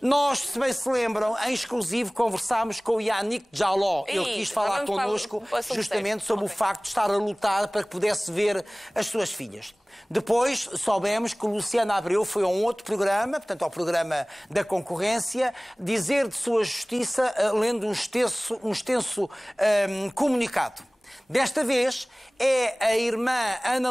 Nós, se bem se lembram, em exclusivo conversámos com o Yannick Jaló. Ele quis falar para connosco o assunto justamente sobre o Ok. facto de estar a lutar para que pudesse ver as suas filhas. Depois soubemos que Luciana Abreu foi a um outro programa, portanto ao programa da concorrência, dizer de sua justiça, eh, lendo um extenso, um extenso ehm, comunicado. Desta vez é a irmã Ana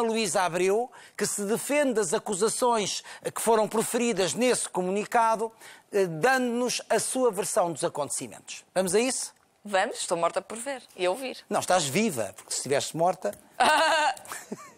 Luísa Abreu que se defende das acusações que foram proferidas nesse comunicado, eh, dando-nos a sua versão dos acontecimentos. Vamos a isso? Vamos, estou morta por ver e ouvir. Não, estás viva, porque se estivesse morta.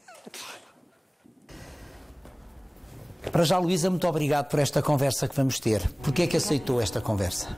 Para já, Luísa, muito obrigado por esta conversa que vamos ter. Porquê é que aceitou esta conversa?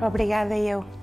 Obrigada eu.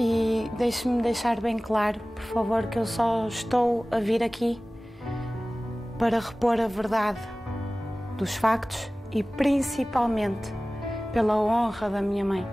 E deixe-me deixar bem claro, por favor, que eu só estou a vir aqui para repor a verdade dos factos e principalmente pela honra da minha mãe.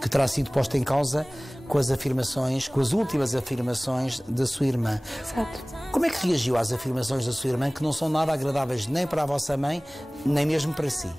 Que terá sido posta em causa com as afirmações, com as últimas afirmações da sua irmã. Exato. Como é que reagiu às afirmações da sua irmã que não são nada agradáveis nem para a vossa mãe, nem mesmo para si?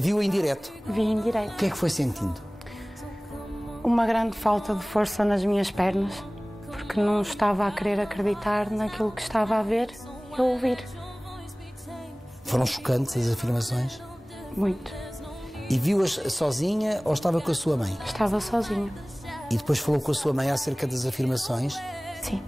Viu em direto. Vi em direto. O que é que foi sentindo? Uma grande falta de força nas minhas pernas, porque não estava a querer acreditar naquilo que estava a ver e a ouvir. Foram chocantes as afirmações? Muito. E viu-as sozinha ou estava com a sua mãe? Estava sozinha. E depois falou com a sua mãe acerca das afirmações? Sim.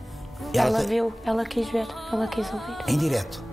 Ela Ela viu, ela quis ver, ela quis ouvir. Em direto?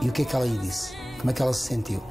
E o que é que ela lhe disse? Como é que ela se sentiu?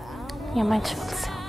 Minha mãe desfaleceu.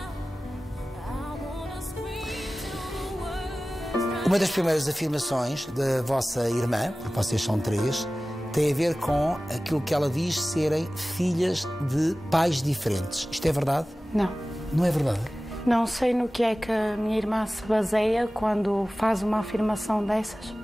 Uma das primeiras afirmações da vossa irmã, porque vocês são três, tem a ver com aquilo que ela diz serem filhas de pais diferentes. Isto é verdade? Não. Não é verdade? Não sei no que é que a minha irmã se baseia quando faz uma afirmação dessas.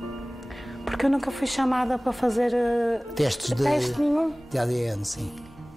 Porque eu nunca fui chamada para fazer eh, Testes de, teste nenhum. de ADN, sim.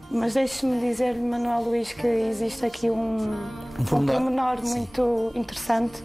Mas deixe-me dizer-lhe, Manuel Luís, que existe aqui um, um pormenor. pormenor Sim. muito interessante.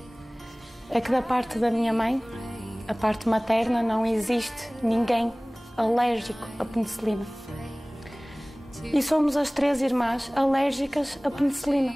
É que da parte da minha mãe, a parte materna, não existe ninguém alérgico à penicilina. E somos as três irmãs alérgicas à penicilina,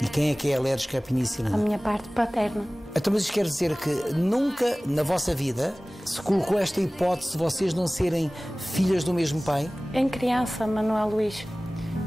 E quem é que é alérgico à a penicilina? minha parte paterna. Então, mas isto quer dizer que nunca na vossa vida se colocou esta hipótese de vocês não serem filhas do mesmo pai? Em criança, Manuel Luís,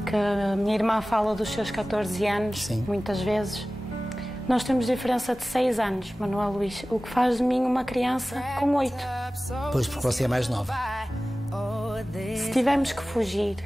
que a minha irmã fala dos seus 14 anos, Sim. muitas vezes. Nós temos diferença de 6 anos, Manuel Luís, o que faz de mim uma criança com 8. Pois, porque você é mais nova. Se tivermos que fugir,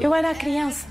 eu era a criança.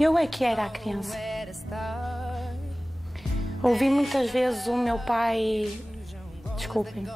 Eu é que era a criança. Ouvi muitas vezes o meu pai. Desculpem.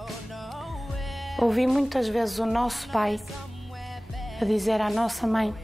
Ouvi muitas vezes o nosso pai a dizer à nossa mãe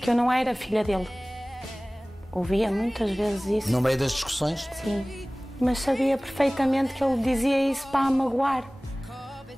que eu não era filha dele. Ouvia muitas vezes isso. No meio das discussões? Sim, mas sabia perfeitamente que ele dizia isso para a magoar,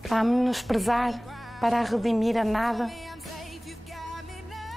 para a menosprezar, para a redimir a nada.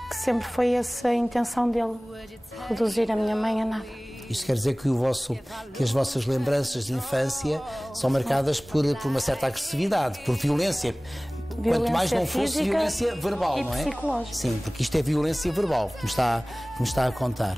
Que sempre foi essa a intenção dele, reduzir a minha mãe a nada. Isto quer dizer que, o vosso, que as vossas lembranças de infância são marcadas por, por uma certa agressividade, por violência. Quanto mais Violência não fosse violência verbal, não é? Sim, porque isto é violência verbal, que me está, que me está a contar.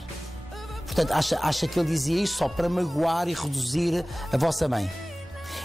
Portanto, acha, acha que ele dizia isto só para magoar e reduzir a vossa mãe?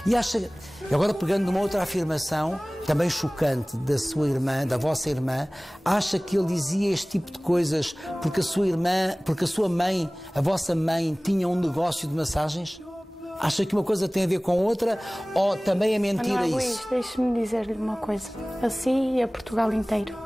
E acha, agora pegando numa outra afirmação, também chocante, da sua irmã, da vossa irmã, acha que ele dizia este tipo de coisas porque a sua irmã, porque a sua mãe, a vossa mãe, tinha um negócio de massagens? Acha que uma coisa tem a ver com outra ou também é mentira Manuel isso? Luís, deixe-me dizer-lhe uma coisa, assim e a Portugal inteiro.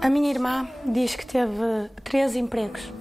A minha irmã diz que teve três empregos.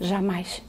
Jamais.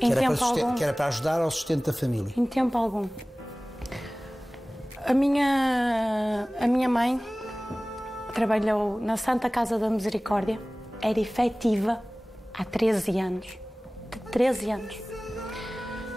Em Que era, para tempo algum. que era para ajudar ao sustento da família. Em tempo algum. A minha, a minha mãe trabalhou na Santa Casa da Misericórdia, era efetiva há 13 anos. De 13 anos.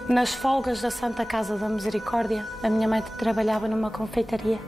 Nas folgas da Santa Casa da Misericórdia, a minha mãe trabalhava numa confeitaria.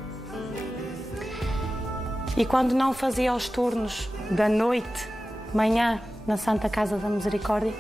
E quando não fazia os turnos da noite, manhã, na Santa Casa da Misericórdia,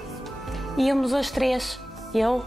íamos as três, eu,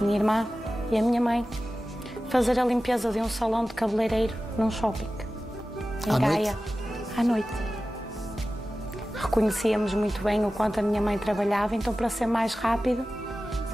minha irmã e a minha mãe, fazer a limpeza de um salão de cabeleireiro num shopping. Em À noite? Gaia. À noite. reconhecíamos muito bem o quanto a minha mãe trabalhava, então para ser mais rápido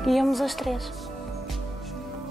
íamos as três.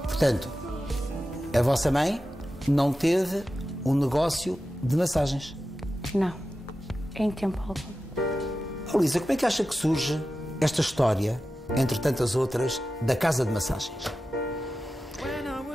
Portanto, a vossa mãe não teve um negócio de massagens. Não, em tempo algum. Oh, Luísa, como é que acha que surge esta história, entre tantas outras, da casa de massagens?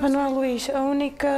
Manuel Luís, a única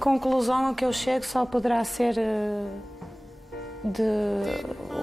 conclusão a que eu chego só poderá ser eh, de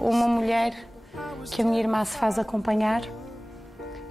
uma mulher que a minha irmã se faz acompanhar,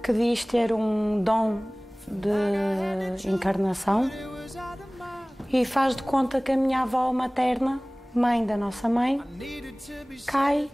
que diz ter um dom de encarnação e faz de conta que a minha avó materna, mãe da nossa mãe, cai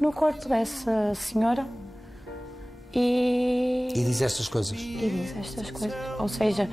no corpo dessa senhora e, E diz estas coisas. e diz estas coisas. Ou seja,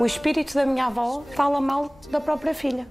o espírito da minha avó fala mal da própria filha.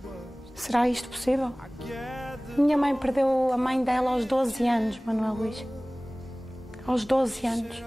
Será isto possível? Minha mãe perdeu a mãe dela aos 12 anos, Manuel Luís. Aos 12 anos.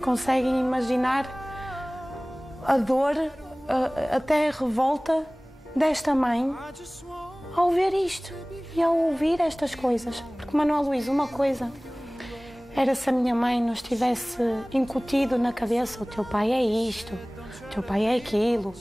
Conseguem imaginar a dor, até a revolta desta mãe ao ver isto e ao ouvir estas coisas. Porque, Manuel Luís, uma coisa era se a minha mãe nos tivesse incutido na cabeça: o teu pai é isto, o teu pai é aquilo,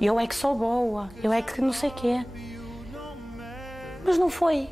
eu é que sou boa, eu é que não sei quê. Mas não foi.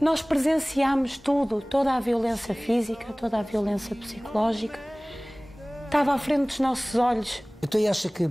Nós presenciámos tudo, toda a violência física, toda a violência psicológica. Estava à frente dos nossos olhos. Então, e acha que.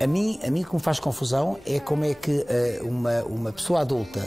A mim, a mim o que me faz confusão é como é que eh, uma, uma pessoa adulta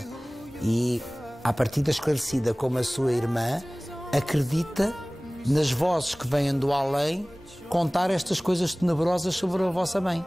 e, à partida esclarecida como a sua irmã, acredita nas vozes que vêm do além contar estas coisas tenebrosas sobre a vossa mãe.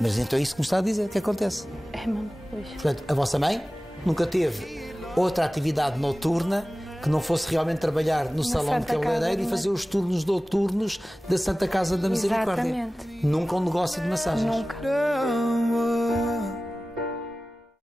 Mas então é isso que me está a dizer, que acontece. É, Manuel Luís. Portanto, a vossa mãe nunca teve outra atividade noturna que não fosse realmente trabalhar no salão de Santa Casa cabeleireiro e de fazer os turnos noturnos da Santa Casa da Misericórdia. Exatamente. Nunca um negócio de massagem. Nunca.